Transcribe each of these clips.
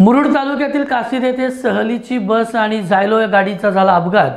मुरुड तालुक्यातील काशीद येथे सहलीची बस आणि झायलो या गाडीचा झाला अपघात.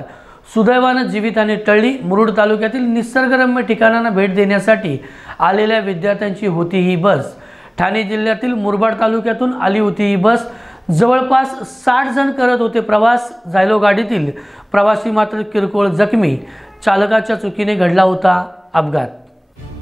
सुदैवानं जीविताने टळली. मुरुड तालुक्यातील निसर्गरम्य ठिकाणांना भेट देण्यासाठी आलेल्या विद्यार्थ्यांची होती ही बस. ठाणे जिल्ह्यातील मुरबाड तालुक्यातून आली होती ही बस. जवळपास साठ जण करत होते प्रवास. झायलो गाडीतील प्रवासी मात्र किरकोळ जखमी. चालकाच्या चुकीने घडला होता अपघात.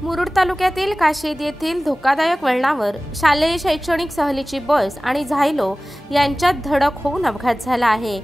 मुरुड तालुक्यातील काशीद येथील धोकादायक वळणावर शालेय शैक्षणिक सहलीची बस आणि झायलो यांच्यात धडक होऊन अपघात झाला आहे.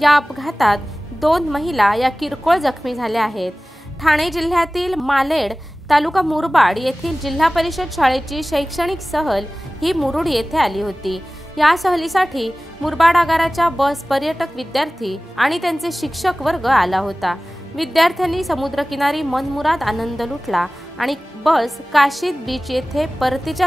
या अपघातात दोन महिला या किरकोळ जखमी झाल्या आहेत. ठाणे जिल्ह्यातील मालेड तालुका मुरबाड येथील जिल्हा परिषद शाळेची शैक्षणिक सहल ही मुरुड येथे आली होती. या सहलीसाठी मुरबाड आगाराच्या बस पर्यटक विद्यार्थी आणि त्यांचे शिक्षक वर्ग आला होता. विद्यार्थ्यांनी समुद्रकिनारी मनमुराद आनंद लुटला आणि बस काशीद बीच येथे परतीच्या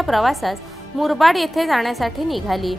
प्रवासास मुरबाड येथे जाण्यासाठी निघाली.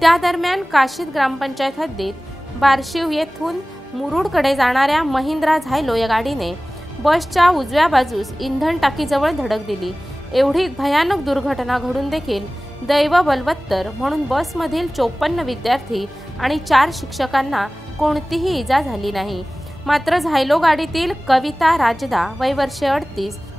त्या दरम्यान काशीद ग्रामपंचायत हद्दीत बारशिव येथून मुरुडकडे जाणाऱ्या महिंद्रा झायलो या गाडीने बसच्या उजव्या बाजूस इंधन टाकीजवळ धडक दिली. एवढी भयानक दुर्घटना घडून देखील दैव बलवत्तर म्हणून बसमधील चोपन्न विद्यार्थी आणि चार शिक्षकांना कोणतीही इजा झाली नाही. मात्र झायलो गाडीतील कविता राजदा वयवर्षे अडतीस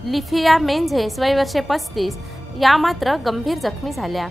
लिफिया मेंझेस वयवर्षे पस्तीस या मात्र गंभीर जखमी झाल्या.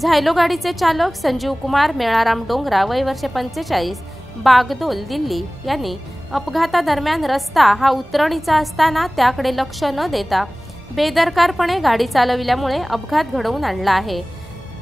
झायलो गाडीचे चालक संजीव कुमार मेळाराम डोंगरा वयवर्षे पंचेचाळीस बागदोल दिल्ली यांनी अपघातादरम्यान रस्ता हा उतरणीचा असताना त्याकडे लक्ष न देता बेदरकारपणे गाडी चालविल्यामुळे अपघात घडवून आणला आहे.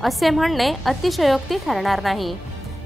असे म्हणणे अतिशयोक्ती ठरणार नाही.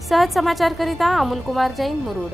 सहज समाचारकरिता अमोल कुमार जैन मुरुड.